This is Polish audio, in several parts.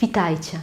Witajcie.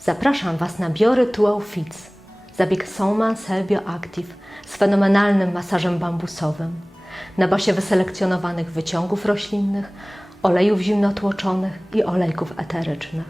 Zapraszam Was na biorytuał FITS, zabieg Soman Cell Bioactive z fenomenalnym masażem bambusowym na bazie wyselekcjonowanych wyciągów roślinnych, olejów zimnotłoczonych i olejków eterycznych.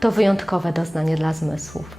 To wyjątkowe doznanie dla zmysłów.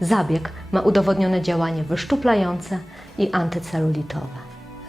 Zabieg ma udowodnione działanie wyszczuplające i antycelulitowe.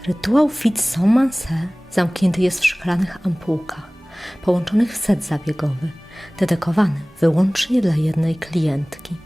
Rytuał Fit Somanse zamknięty jest w szklanych ampułkach, połączonych w set zabiegowy, dedykowany wyłącznie dla jednej klientki.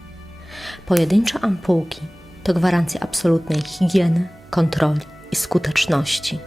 Pojedyncze ampułki to gwarancja absolutnej higieny, kontroli i skuteczności.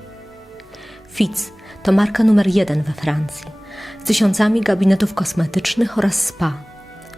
Fitz to marka numer jeden we Francji, z tysiącami gabinetów kosmetycznych oraz spa.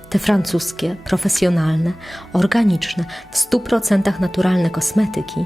Te francuskie, profesjonalne, organiczne, w 100% naturalne kosmetyki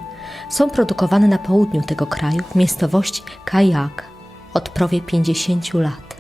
są produkowane na południu tego kraju w miejscowości Kayak od prawie 50 lat.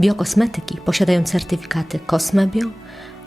Biokosmetyki posiadają certyfikaty Cosmebio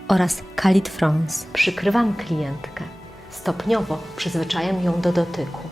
oraz Calit France. Przykrywam klientkę. Stopniowo przyzwyczajam ją do dotyku.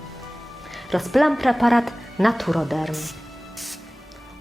Rozpylam preparat Naturoderm.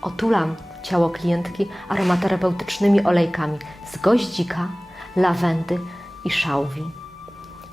Otulam ciało klientki aromaterapeutycznymi olejkami z goździka, lawendy i szałwi.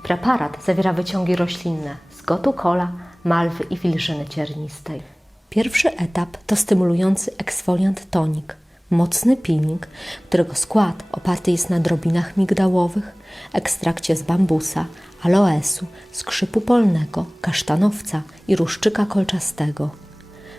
Preparat zawiera wyciągi roślinne z gotukola, malwy i wilżyny ciernistej. Pierwszy etap to stymulujący eksfoliant tonik, mocny peeling, którego skład oparty jest na drobinach migdałowych, ekstrakcie z bambusa, aloesu, skrzypu polnego, kasztanowca i ruszczyka kolczastego.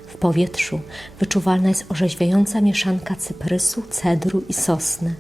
W powietrzu wyczuwalna jest orzeźwiająca mieszanka cyprysu, cedru i sosny.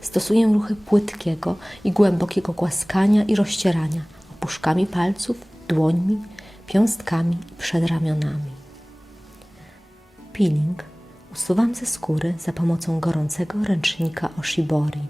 Stosuję ruchy płytkiego i głębokiego głaskania i rozcierania opuszkami palców, dłońmi, piąstkami i przedramionami. Peeling usuwam ze skóry za pomocą gorącego ręcznika Oshibori.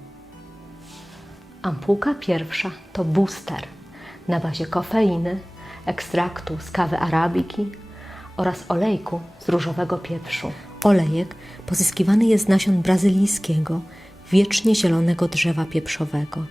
Ampułka pierwsza to booster na bazie kofeiny, ekstraktu z kawy arabiki oraz olejku z różowego pieprzu. Olejek pozyskiwany jest z nasion brazylijskiego, wiecznie zielonego drzewa pieprzowego.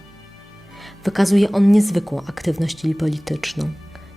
Wykazuje on niezwykłą aktywność lipolityczną.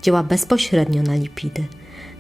Działa bezpośrednio na lipidy,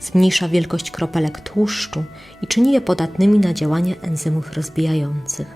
zmniejsza wielkość kropelek tłuszczu i czyni je podatnymi na działanie enzymów rozbijających.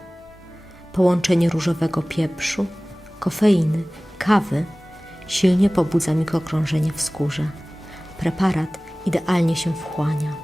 Połączenie różowego pieprzu, kofeiny, kawy silnie pobudza mikrokrążenie w skórze. Preparat idealnie się wchłania.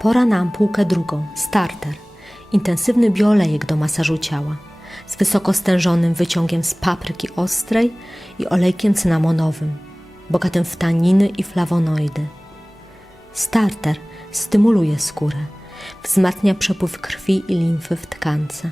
Pora na ampułkę drugą, starter, intensywny bioolejek do masażu ciała z wysoko stężonym wyciągiem z papryki ostrej i olejkiem cynamonowym, bogatym w taniny i flawonoidy. Starter stymuluje skórę, wzmacnia przepływ krwi i limfy w tkance,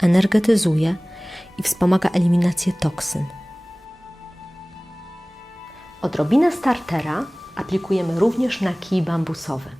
energetyzuje i wspomaga eliminację toksyn. Odrobinę startera aplikujemy również na kij bambusowy.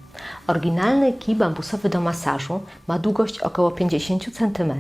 Oryginalny kij bambusowy do masażu ma długość około 50 cm.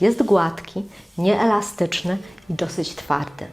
Jest gładki, nieelastyczny i dosyć twardy.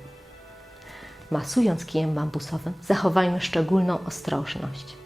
Masując kijem bambusowym, zachowajmy szczególną ostrożność.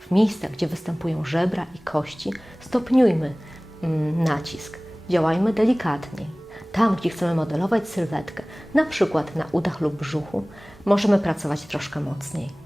W miejscach, gdzie występują żebra i kości, stopniujmy mm, nacisk. Działajmy delikatniej. Tam, gdzie chcemy modelować sylwetkę, na przykład na udach lub brzuchu, możemy pracować troszkę mocniej.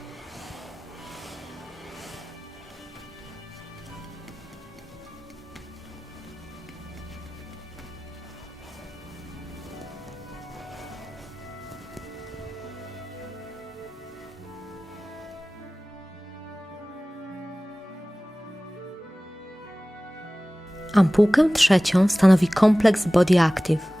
Ampułkę trzecią stanowi kompleks Body Active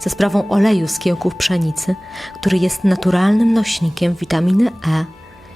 ze sprawą oleju z kiełków pszenicy, który jest naturalnym nośnikiem witaminy E,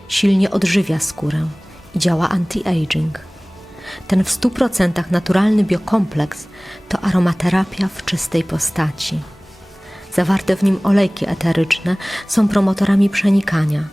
silnie odżywia skórę i działa anti-aging. Ten w 100% naturalny biokompleks to aromaterapia w czystej postaci. Zawarte w nim olejki eteryczne są promotorami przenikania.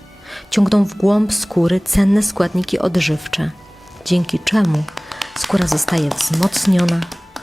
Ciągną w głąb skóry cenne składniki odżywcze, dzięki czemu skóra zostaje wzmocniona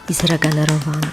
i zregenerowana.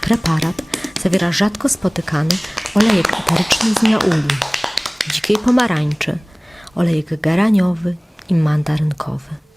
Preparat zawiera rzadko spotykany olejek eteryczny z niauli, dzikiej pomarańczy, olejek geraniowy i mandarynkowy.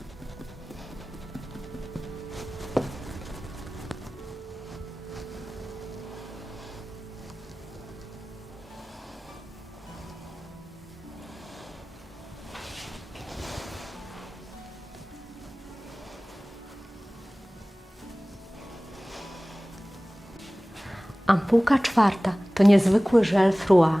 Ampułka czwarta to niezwykły żel frua.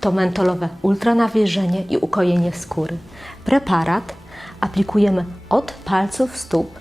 To mentolowe ultranawilżenie i ukojenie skóry. Preparat aplikujemy od palców stóp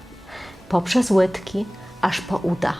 poprzez łydki aż po uda.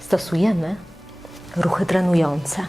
Stosujemy ruchy trenujące.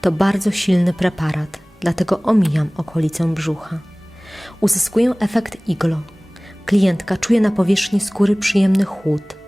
To bardzo silny preparat, dlatego omijam okolicę brzucha. Uzyskuję efekt iglo. Klientka czuje na powierzchni skóry przyjemny chłód.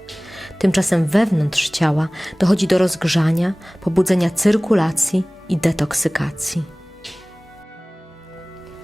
Tymczasem wewnątrz ciała dochodzi do rozgrzania, pobudzenia cyrkulacji i detoksykacji.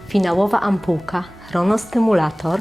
Finałowa ampułka chronostymulator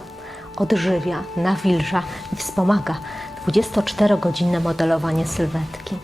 odżywia, nawilża i wspomaga 24-godzinne modelowanie sylwetki.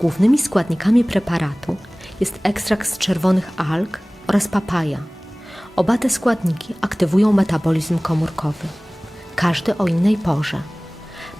Głównymi składnikami preparatu jest ekstrakt z czerwonych alg oraz papaja. Oba te składniki aktywują metabolizm komórkowy, każdy o innej porze.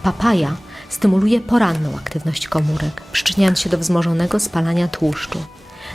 Papaja stymuluje poranną aktywność komórek, przyczyniając się do wzmożonego spalania tłuszczu,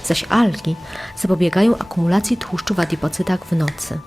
zaś algi zapobiegają akumulacji tłuszczu w adipocytach w nocy.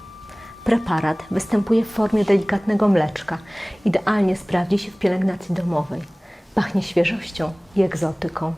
Preparat występuje w formie delikatnego mleczka. Idealnie sprawdzi się w pielęgnacji domowej. Pachnie świeżością i egzotyką.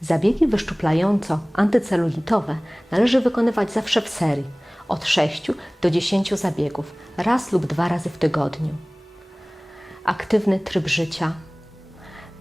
Zabiegi wyszczuplająco-antycelulitowe należy wykonywać zawsze w serii od 6 do 10 zabiegów, raz lub dwa razy w tygodniu. Aktywny tryb życia,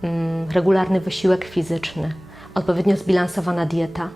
mm, regularny wysiłek fizyczny, odpowiednio zbilansowana dieta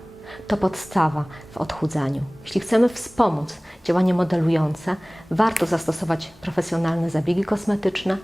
to podstawa w odchudzaniu. Jeśli chcemy wspomóc działanie modelujące, warto zastosować profesjonalne zabiegi kosmetyczne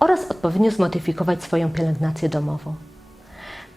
oraz odpowiednio zmodyfikować swoją pielęgnację domową.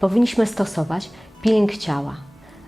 Powinniśmy stosować peeling ciała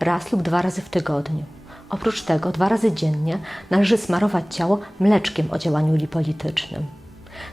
raz lub dwa razy w tygodniu. Oprócz tego dwa razy dziennie należy smarować ciało mleczkiem o działaniu lipolitycznym.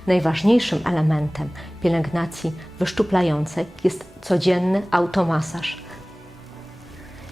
Najważniejszym elementem pielęgnacji wyszczuplającej jest codzienny automasaż.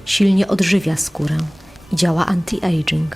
Silnie odżywia skórę i działa anti-aging.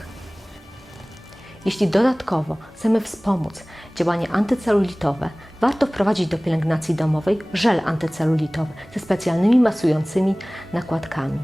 Jeśli dodatkowo chcemy wspomóc działanie antycelulitowe, warto wprowadzić do pielęgnacji domowej żel antycelulitowy ze specjalnymi masującymi nakładkami.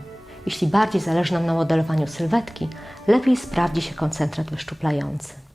Jeśli bardziej zależy nam na modelowaniu sylwetki, lepiej sprawdzi się koncentrat wyszczuplający.